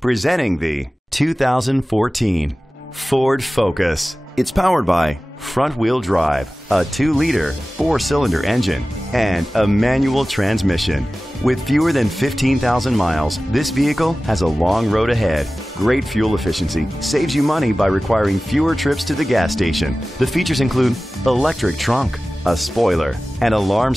Presenting the 2014 Ford Focus. It's powered by front wheel drive, a 2 liter, 4 cylinder engine, and a manual transmission. With fewer than 15,000 miles, this vehicle has a long road ahead. Great fuel efficiency saves you money by requiring fewer trips to the gas station. The features include electric trunk, a spoiler, an alarm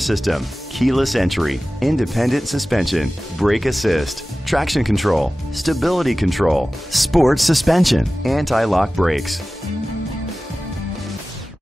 system, keyless entry, independent suspension, brake assist, traction control, stability control, sports suspension, anti-lock brakes.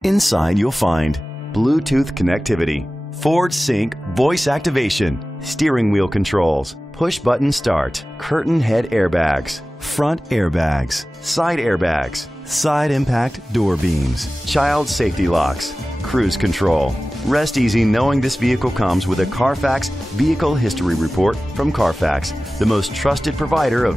Inside you'll find Bluetooth connectivity, Ford Sync voice activation, steering wheel controls, push button start, curtain head airbags, front airbags, side airbags, side impact door beams, child safety locks, cruise control. Rest easy knowing this vehicle comes with a Carfax Vehicle History Report from Carfax, the most trusted provider of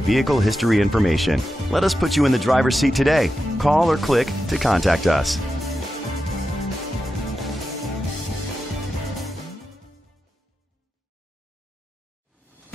vehicle history information. Let us put you in the driver's seat today. Call or click to contact us.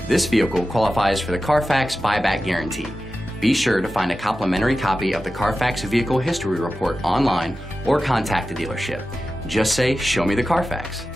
This vehicle qualifies for the Carfax buyback guarantee. Be sure to find a complimentary copy of the Carfax Vehicle History Report online or contact the dealership. Just say, Show me the Carfax.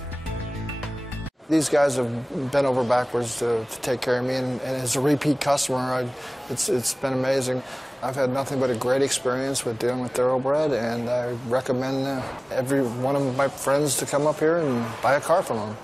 These guys have bent over backwards to, to take care of me, and, and as a repeat customer, I, it's, it's been amazing. I've had nothing but a great experience with dealing with Thoroughbred, and I recommend uh, every one of my friends to come up here and buy a car from them.